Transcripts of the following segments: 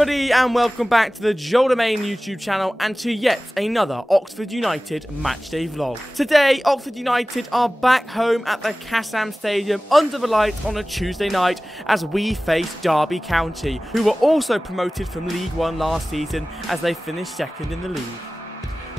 everybody and welcome back to the Joel Demain YouTube channel and to yet another Oxford United matchday vlog. Today, Oxford United are back home at the Kassam Stadium under the lights on a Tuesday night as we face Derby County, who were also promoted from League One last season as they finished second in the league.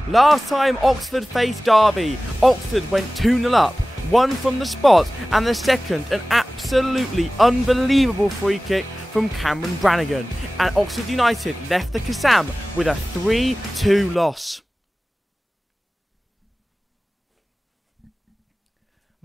Last time Oxford faced Derby, Oxford went 2-0 up, one from the spot, and the second, an absolutely unbelievable free kick from Cameron Brannagan, and Oxford United left the Kassam with a 3 2 loss.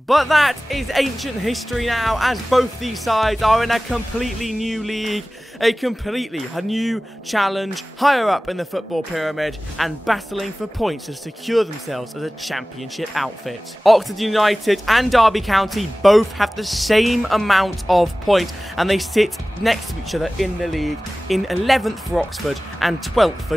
But that is ancient history now, as both these sides are in a completely new league, a completely a new challenge, higher up in the football pyramid, and battling for points to secure themselves as a championship outfit. Oxford United and Derby County both have the same amount of points, and they sit next to each other in the league in 11th for Oxford and 12th for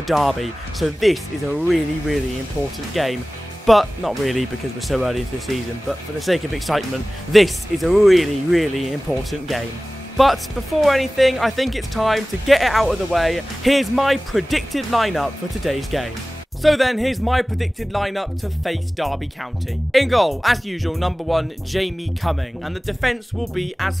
Derby. So this is a really, really important game but not really because we're so early into the season. But for the sake of excitement, this is a really, really important game. But before anything, I think it's time to get it out of the way. Here's my predicted lineup for today's game. So then, here's my predicted lineup to face Derby County. In goal, as usual, number one, Jamie Cumming, and the defence will be as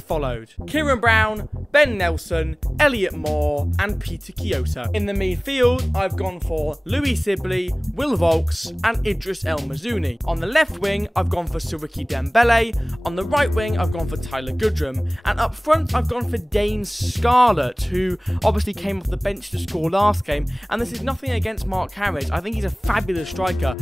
followed. Ciaron Brown, Ben Nelson, Elliot Moore, and Peter Kioso. In the midfield, I've gone for Louie Sibley, Will Vaulks, and Idris El Mazouni. On the left wing, I've gone for Siriki Dembele. On the right wing, I've gone for Tyler Goodrum. And up front, I've gone for Dane Scarlett, who obviously came off the bench to score last game. And this is nothing against Mark Harris. I think he's a fabulous striker,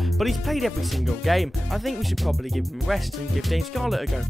but he's played every single game. I think we should probably give him rest and give Dane Scarlett a go.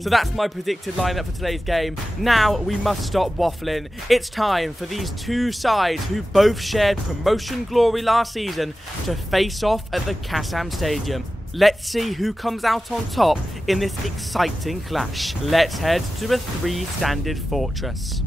So that's my predicted lineup for today's game. Now we must stop waffling. It's time for these two sides who both shared promotion glory last season to face off at the Kassam Stadium. Let's see who comes out on top in this exciting clash. Let's head to the three standard fortress.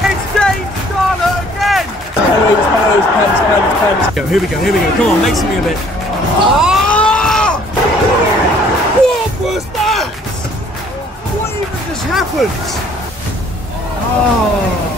It's Dane Scarlett again! Penalties, penalties, pens, pens, pens. Go, here we go, here we go. Come on, make something of it. Ah! What was that? What even just happened? Oh.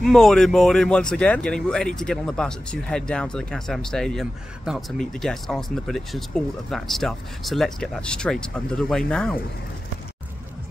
Morning, morning once again. Getting ready to get on the bus to head down to the Kassam Stadium, about to meet the guests, asking the predictions, all of that stuff. So let's get that straight under the way now.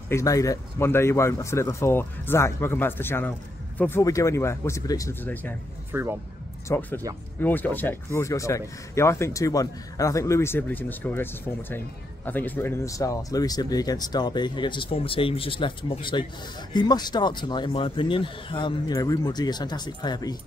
He's made it. One day he won't. I've said it before. Zach, welcome back to the channel. But before we go anywhere, what's your prediction of today's game? 3-1. To Oxford? Yeah. We've always got to check. We've always got to check. Yeah, I think 2-1. And I think Louie Sibley's going to score against his former team. I think it's written in the stars. Louie Sibley against Derby, against his former team. He's just left him, obviously. He must start tonight, in my opinion. Um, you know, Ruben Rodriguez, a fantastic player, but he,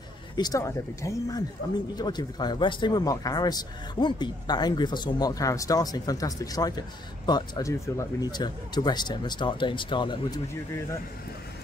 he started every game, man. I mean, you got to give the guy a rest. Same with Mark Harris. I wouldn't be that angry if I saw Mark Harris starting. Fantastic striker. But I do feel like we need to, to rest him and start Dane Scarlett. Would, would you agree with that?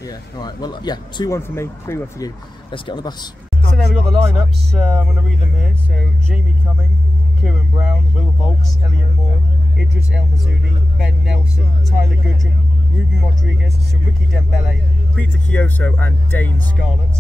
Yeah, all right. Well, yeah, 2-1 for me, 3-1 for you. Let's get on the bus. So now we've got the lineups. Uh, I'm going to read them here. So Jamie Cumming, Ciaron Brown, Will Vaulks, Elliot Moore, Idris El Mazouni, Ben Nelson, Tyler Goodrum, Ruben Rodriguez, Siriki Dembele, Peter Kioso, and Dane Scarlett.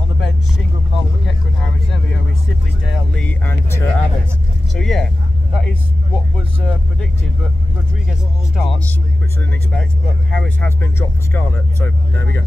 On the bench, Ingram Ronaldo, McEachran Harris, with Sibley, Dale, Leigh, and Tur Abbott. So yeah, that is what was uh, predicted, but Rodriguez starts, which I didn't expect, but Harris has been dropped for Scarlett, so there we go.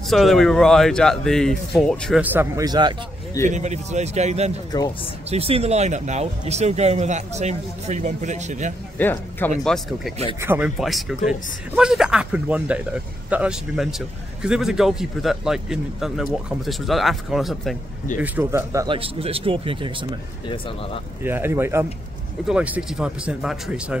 So then we arrived at the fortress, haven't we, Zach? Yeah. Feeling ready for today's game then? Of course. So you've seen the lineup now. You're still going with that same 3-1 prediction, yeah? Yeah, coming bicycle kick, mate. Coming bicycle kick. Imagine if it happened one day though. That would actually be mental. Because there was a goalkeeper that, like, in I don't know what competition was, like Africa or something, Yeah. who scored that. That like, was it a scorpion kick or something? Yeah, something like that. Yeah. Anyway, um, we've got like 65% battery, so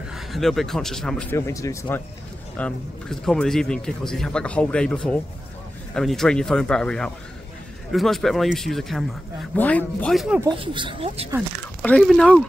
a little bit conscious of how much filming to do tonight. Um, because the problem with these evening kickoffs is you have like a whole day before, and then you drain your phone battery out. It was much better when I used to use a camera. Why? Why do I waffle so much, man? I don't even know.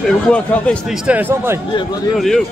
They would work out this these stairs, aren't they? Yeah, bloody hell, you.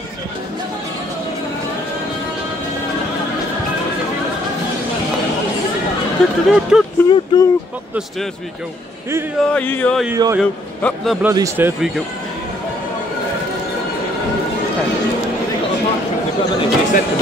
Up the stairs we go. E-I-E-I-E-I-O. Up the bloody stairs we go.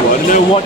I know what.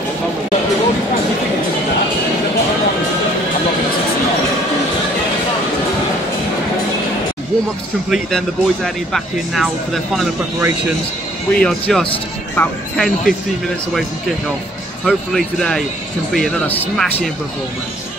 Warm-up's complete then, the boys are heading back in now for their final preparations. We are just about 10 15 minutes away from kickoff. Hopefully today can be another smashing performance.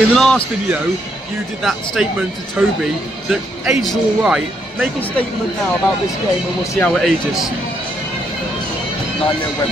In the last video, you did that statement to Toby that age is alright. Make a statement now about this game and we'll see how it ages. 9 0 win.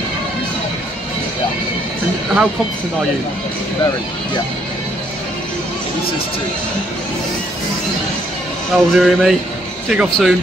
Yeah. And how confident are you? Very. Yeah. This is two. Oh dear me. Kick off soon.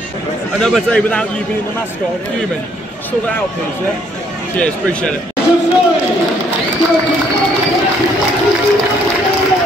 Another day without you being the mascot. Human. Sort that out please, yeah? Cheers, appreciate it.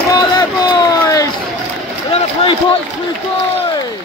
On there boys! Another three points, two boys!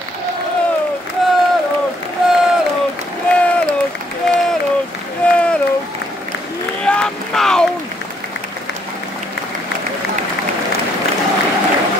Yeah,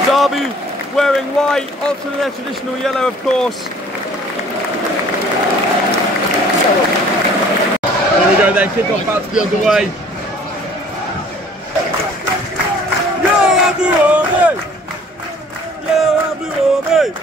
Derby wearing white, opting their traditional yellow of course. There we go then, kick-off about to be underway.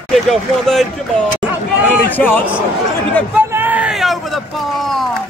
Kick off, come on then, come on. Early chance. Look at belly over the bar!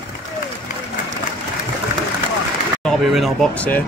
Derby are in our box here.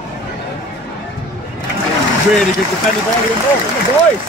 Really good defending by the boys.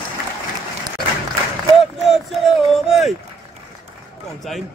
Welcome to the Army! Come on.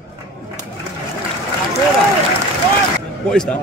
What is that?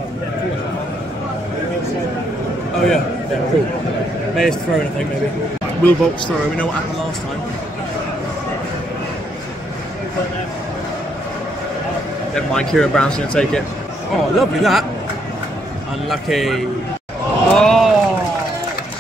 Oh yeah, yeah, cool. Mayer's throwing, I think maybe. Will Vaulks throw. We know what happened last time. Never mind. Ciaron Brown's going to take it. Oh, lovely that. Unlucky. Oh,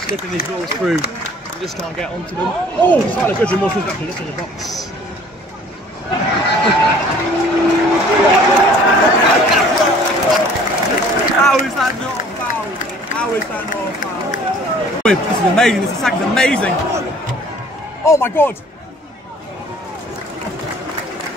slipping these balls through. You just can't get onto them. Oh, Tyler Goodrum was actually just in the box. How is that not a foul? How is that not foul? This is amazing. This attack is amazing. Oh my god!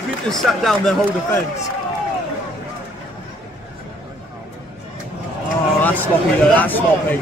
We've just sat down their whole defence. Oh, that's sloppy though. That's sloppy.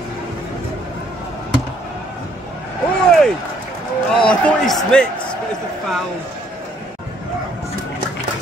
Oi! Oh, I thought he slipped, but it's a foul.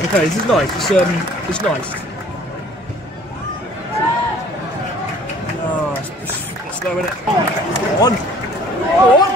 Okay, this is nice. It's um, it's nice. Oh, it's, slow in it. Go on. On.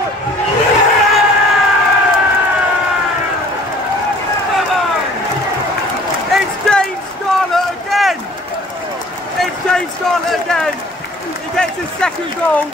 Come on. It's Dane Scarlett again. It's Dane Scarlett again. He gets his second goal.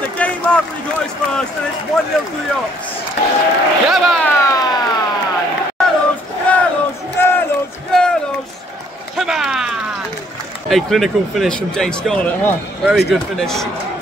The game after he got his first, and it's 1 0 to the Ops. Come on! A clinical finish from Dane Scarlett, huh? Very good finish.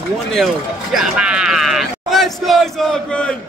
1 0. Come on! Let's go, Zagreb!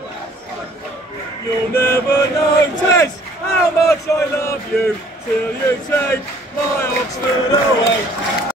You'll never notice how much I love you till you take my Oxford away.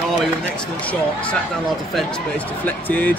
Derby with an excellent shot, sat down our defence, but it's deflected.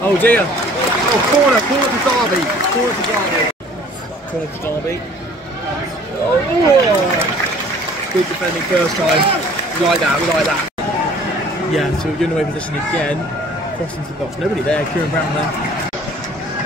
Oh dear! Oh, corner, corner to Derby, corner to Derby. Corner to Derby. Oh, good defending first time. We like that, we like that. Yeah, so we're doing away position again. Cross into the box. Nobody there, Ciaron Brown there.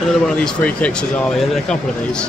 Another one of these free kicks as Derby. There's a couple of these.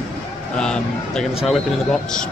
Um, they're going to try whipping in the box.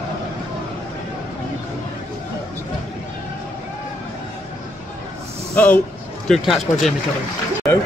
Uh oh, good catch by Jamie. Go.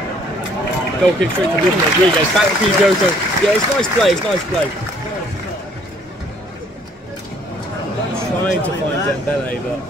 Goal kick straight to Ruben Rodriguez. Back to Kioso. Yeah, it's nice play, it's nice play. Trying to find Dembele, but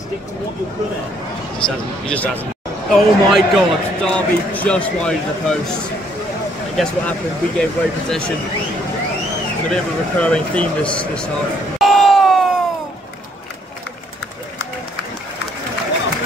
Stick to what you're good at. just hasn't. He just hasn't. Oh my God! Derby just wide of the post. And guess what happened? We gave away possession. It's a bit of a recurring theme this this half. Oh!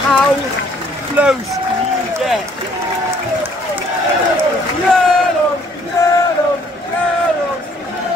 How close can you get? Yellow, yellow, yellow.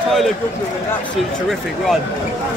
Tyler Goodrum with an absolute terrific run.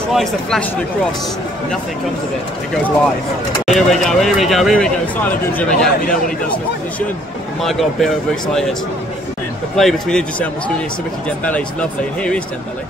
Tries to flash it across. Nothing comes of it. It goes wide. Here we go, here we go, here we go. Tyler Goodrum again. We know what he does in this position. My God, a bit overexcited. The play between Idris El Mazouni and Siriki Dembele is lovely. And here is Dembele.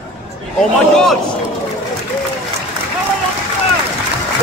Oh my God!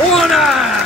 Warner!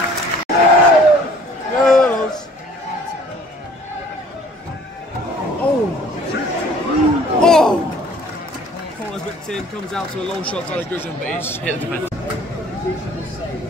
Comes out to a long shot, Tyler Goodrum, but he's hit the defender.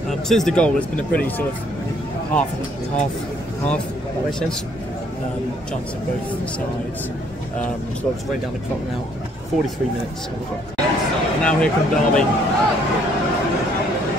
Um, since the goal, it's been a pretty sort of half, half, half, that makes sense. Um, chance of both sides. Um, so it's running down the clock now. 43 minutes on the clock. And now here come Derby.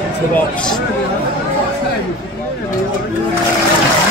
Into the box.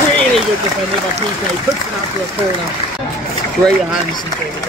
Really good defending by PK. Puts it out to a corner. Great hands from David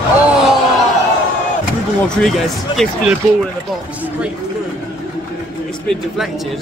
Oh! Ruben Rodriguez gifted a ball in the box straight through. It's been deflected,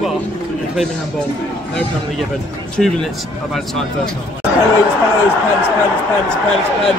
but it's maybe handball. No penalty given. Two minutes of added time first half. Penalties, penalties, pens, pens, pens, pens, pen.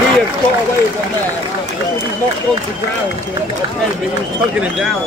He has got away one there. He's not gone to ground, so a pen, but he was tugging him down.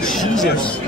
Jesus.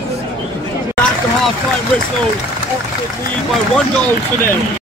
That's the half-time whistle. Oxford lead by one goal to nil.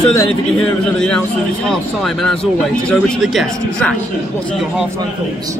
So then, if you can hear us over the announcement, it's half time, and as always, it's over to the guest. Zach, what are your half time thoughts?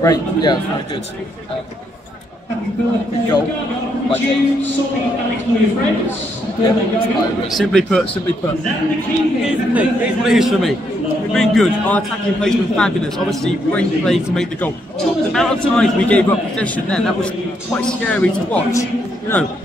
Great, yeah, it was very good. Um, good goal. Like, yeah, Simply put, simply put. Here's the thing, here's what it is for me. We've been good, our attacking play's been fabulous. Obviously, great play to make the goal. The amount of times we gave up possession then, that was quite scary to watch. You know,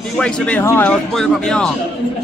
he weighs a bit high, I was worried about my arm.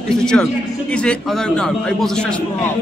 It's a joke. Is it? I don't know. It was a stressful half.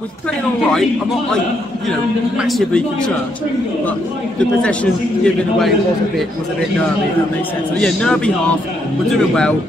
We're playing all right. I'm not like you know massively concerned, but the possession given away was a bit was a bit nervy. If that makes sense. So yeah, nervy half. We're doing well.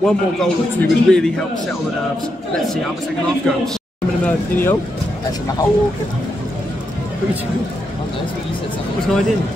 One more goal or two would really help settle the nerves. Let's see how the second half goes. Video. that's in the hole. Who you- I don't know, that's what you said something. What's I didn't?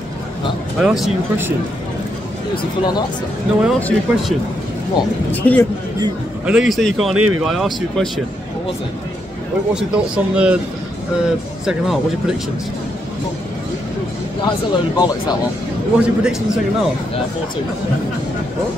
Huh? I asked you a question. It was a full on answer. No, I asked you a question. What? You, you, I know you say you can't hear me, but I asked you a question. What was it? What- What's your thoughts on the uh, second half? What's your predictions? That's a load of bollocks, that one. What's your prediction in the second half? Yeah, 4 2. What?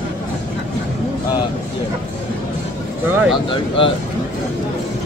Uh, yeah. I Right. don't know. Uh,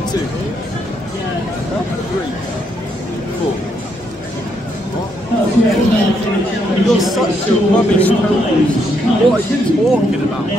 2. 3. 4. You're such a rubbish coach. What are you talking about?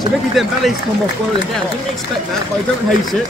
So maybe their bellies come off rolling down. Didn't expect that, but I don't hate it.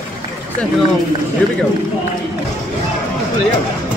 Second half, here we go. Bloody hell.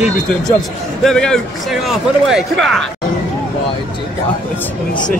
Is doing jumps. There we go, second half, on the way, come on! I didn't see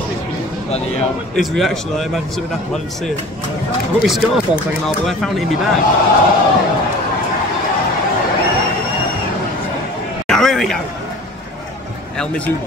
Bloody his reaction, I imagine something happened, I didn't see it. I got my scarf on second half, but I found it in my bag. Now here we go. El Mazouni.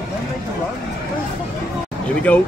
Here we go.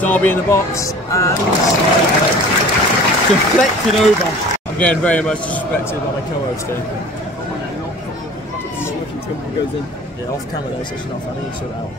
Derby in the box and deflected over. Getting very much disrespected by my co-host here. Goes in. Yeah, off camera though, so it's not funny. Out.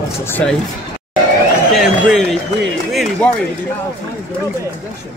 That's a save. I'm getting really, really, really worried with the amount of times we're losing possession.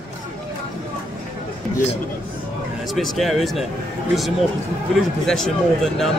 Yeah. It's a bit scary, isn't it? Losing more, we're losing possession more than um,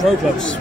pro clubs.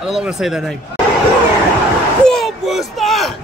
I'm not going to say their name. What was that?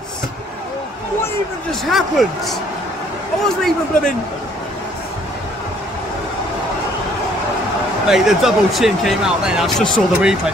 What even just happened? I wasn't even blooming. Mate, the double chin came out then. I just saw the replay.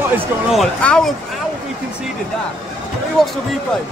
What is going on? How have, how have we conceded that? Let me watch the replay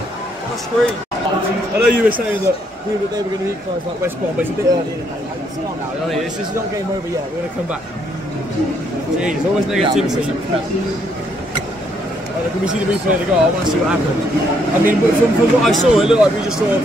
on the screen. I know you were saying that we were, they were going to equalise like West Brom, but it's a bit early. in the game. It's not now. You know what I mean? This is not game over yet. We're going to come back. Jeez, always negativity. Like, when we see the replay of the goal, I want to see what happened. I mean, from, from what I saw, it looked like we just sort of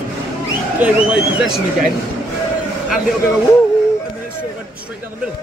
gave away possession again, and a little bit of woo, and then it sort of went straight down the middle.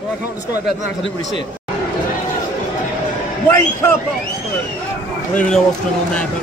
Well, I can't describe it better than that because I didn't really see it. Wake up, Oxford! I don't even know what's going on there, but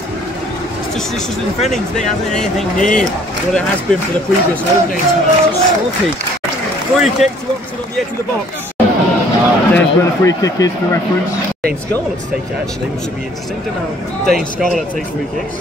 it's just, it's just the defending today hasn't been anything near what it has been for the previous home games. It's just. Free kick to Oxford on the edge of the box. There's where the free kick is for reference. Dane Scarlett's take it actually, which should be interesting. Don't know how Dane Scarlett takes free kicks.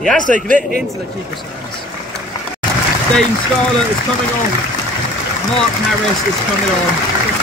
He has taken it into the keeper's hands. Dane Scarlett is coming on. Mark Harris is coming on.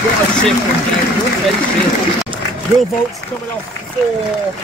What a shift from Dane. Will Vaulks coming off for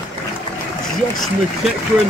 Josh McEachran.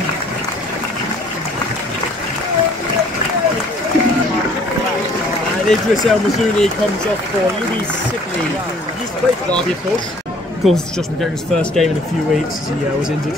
And Idris El Mazouni comes off for Louie Sibley. He used to play for Derby, of course. Of course, it's Josh McEachran's first game in a few weeks. As he uh, was injured.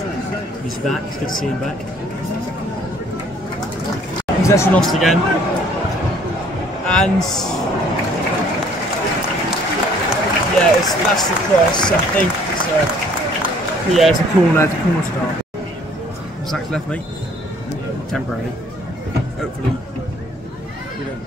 He's back. It's good to see him back. possession lost again. And yeah, it's that's the cross. I think it's a yeah, it's a corner. It's a corner start. Zach's left me temporarily. Hopefully, we don't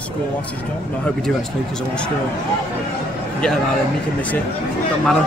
score whilst he's. Well, I hope we do actually because I want to score. Forget about him. Out of him, he can miss it. Doesn't matter.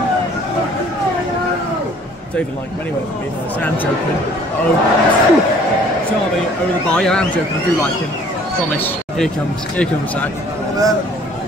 Don't even like him anyway. For being honest, I'm joking. Oh, Charlie over the bar. Yeah, I am joking. I do like him. Promise. Here comes. Here comes Zach.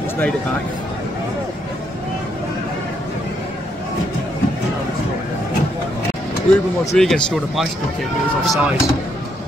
He's made it back. Ruben Rodriguez scored a bicycle kick, but he was offside.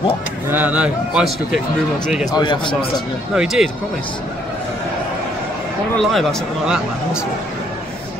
What? Yeah, no. Bicycle kick from Ruben Rodriguez, but Oh, yeah, was offside. yeah. No, he did, I promise. Why would I lie about something like that, man? Honestly.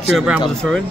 Ciaron Brown with a throw in.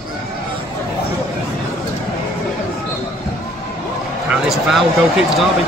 Apparently it's a foul, goal kick to Derby.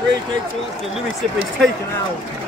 Free kick to Watson. Louie Sibley's taken out.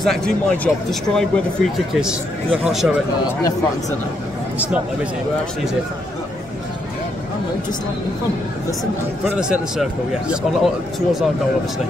Zach, do my job. Describe where the free kick is, because I can't show it. Left, right, and centre. It's not though, is it? Where actually is it? I don't know, just like in front of the centre. Front of the centre circle, yes. On, on, towards our goal, obviously.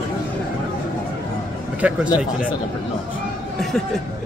Left, taking right, it. centre, pretty much.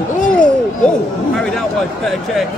Oh, oh, carried out by better kick.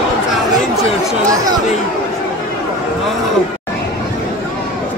Gone down injured, so that's the. Oh.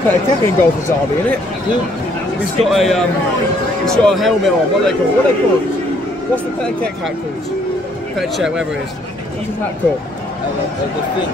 Kick in goal for Derby, isn't it? He's got a um, he's got a helmet on. What are they called? What are they called? What's the Petr Cech hat called? Petr Cech, whatever it is. What's his hat called? Uh, the, the thing.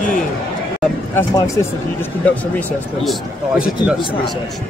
Yeah. Um, as my assistant, can you just conduct some research, please? Yeah. Oh, I should conduct some that? research.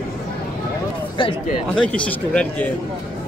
Headgear. I think it's just called Edgear.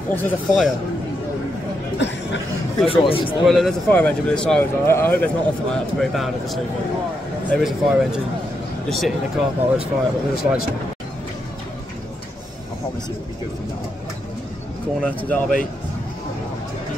Also, there's a fire. Sure well, there's a fire engine, but it's silent. I, I hope there's not a fire. That's very bad, obviously. There is a fire engine. Just sitting in the car park. There's fire, but there's lights. on. I promise you it'll be good for now. Corner to Derby.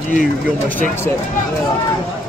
You, you almost jinxed it. Yeah.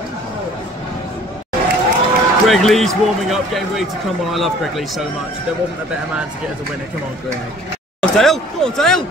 Greg Leigh's warming up, getting ready to come on. I love Greg Leigh so much. There wasn't a better man to get us a winner. Come on, Greg. Come on, Dale. Come on, Dale.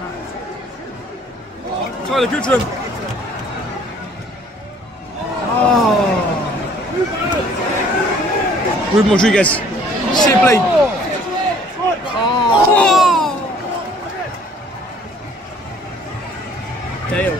Tyler Goodrum. Oh. Ruben Rodriguez. Sibley. Oh. Dale.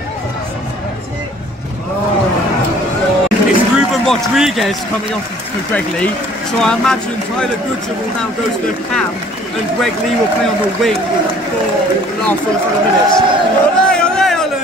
It's Ruben Rodriguez coming off for Greg Leigh, so I imagine Tyler Goodrum will now go to the cam and Greg Leigh will play on the wing for the last 47 minutes. Ole, ole, ole!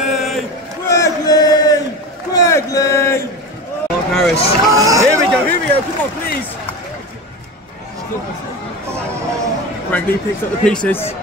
Greg Leigh! Greg Leigh! Mark Harris. Here we go, here we go, come on, please! Greg Leigh picks up the pieces.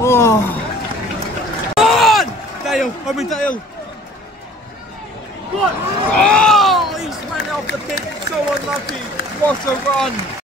Oh! on! Dale, I Dale. What? Oh, he's ran off the pitch, so unlucky. What a run.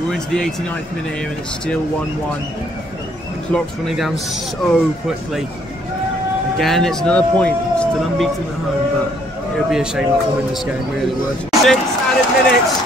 We're into the 89th minute here and it's still 1-1. The clock's running down so quickly. Again, it's another point. Still unbeaten at home, but it would be a shame not to win this game, really would. Six added minutes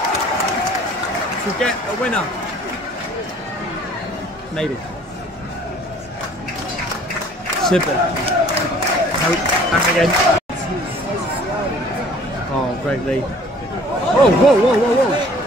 to get a winner. Maybe. Sibley. Nope, back again. Oh, Greg Leigh. Oh, whoa, whoa, whoa, whoa.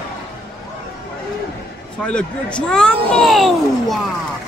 Tyler Goodrum. Oh, wow.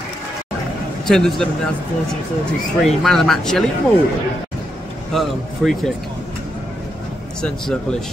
Attendance 11,443. Man of the match, Elliot Moore. Uh-oh, free kick. Centre circle-ish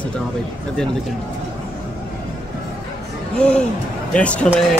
to Derby at the end of the game. yes, come in.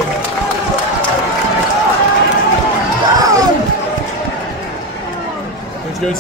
Good, good.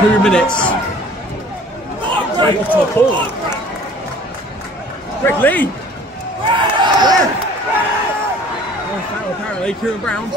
Two minutes. What a ball. Greg Leigh. Yeah. Oh, foul apparently. Ciaron Brown.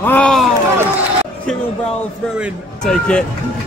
Oh! Ciaron Brown throwing. Take it.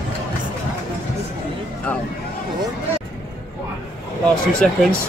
Oh. Last few seconds.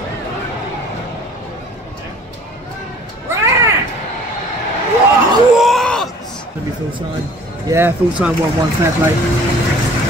What? Gonna be full time. Yeah, full time 1 1 fair play.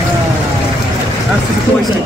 Ah, that's disappointing.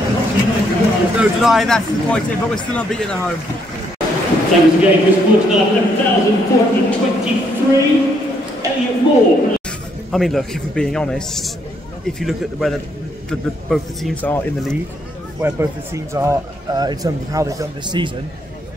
There's no denying that's disappointing, but we're still unbeaten at home. Times again, this quarter 11,423. Elliot Moore I mean, look, if we're being honest, if you look at where the, the, the, both the teams are in the league, where both the teams are uh, in terms of how they've done this season,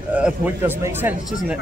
uh, a point doesn't make sense, doesn't it?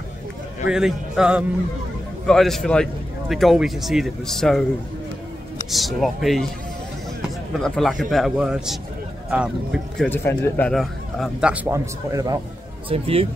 Really. Um, but I just feel like the goal we conceded was so sloppy, for lack of better words. Um, we could have defended it better. Um, that's what I'm disappointed about. Same for you?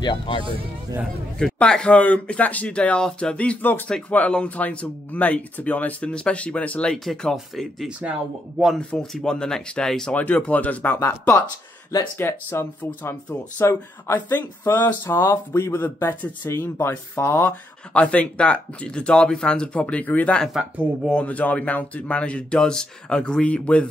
Yeah, I agree. Yeah, good. Back home, it's actually the day after. These vlogs take quite a long time to make, to be honest, and especially when it's a late kickoff. It, it's now 1.41 the next day, so I do apologise about that. But let's get some full-time thoughts. So I think first half, we were the better team by far. I think that the Derby fans would probably agree with that. In fact, Paul Warne, the Derby manager, does agree with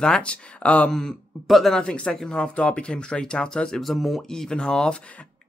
that. Um, but then I think second half Derby came straight at us. It was a more even half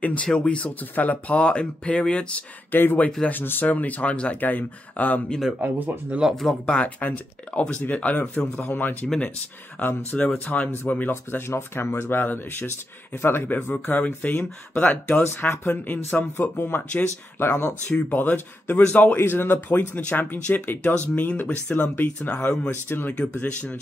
until we sort of fell apart in periods. Gave away possession so many times that game. Um, you know, I was watching the lot vlog back, and obviously I don't film for the whole 90 minutes. Um, so there were times when we lost possession off camera as well, and it's just it felt like a bit of a recurring theme. But that does happen in some football matches. Like I'm not too bothered. The result is another point in the championship. It does mean that we're still unbeaten at home. We're still in a good position in the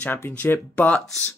championship, but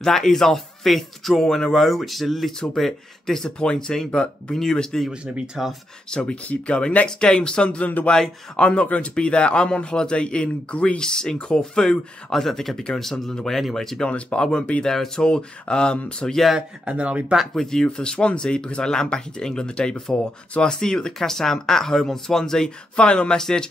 that is our fifth draw in a row, which is a little bit disappointing, but we knew this league was going to be tough, so we keep going. Next game, Sunderland away. I'm not going to be there. I'm on holiday in Greece, in Corfu. I don't think I'd be going Sunderland away anyway, to be honest, but I won't be there at all. Um, so yeah, and then I'll be back with you for the Swansea because I land back into England the day before. So I'll see you at the Kassam at home on Swansea. Final message.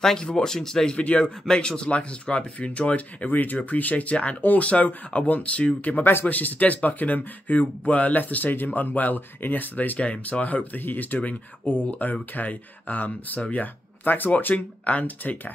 Thank you for watching today's video. Make sure to like and subscribe if you enjoyed. I really do appreciate it. And also, I want to give my best wishes to Des Buckingham, who uh, left the stadium unwell in yesterday's game. So I hope that he is doing all okay. Um, so yeah, thanks for watching and take care.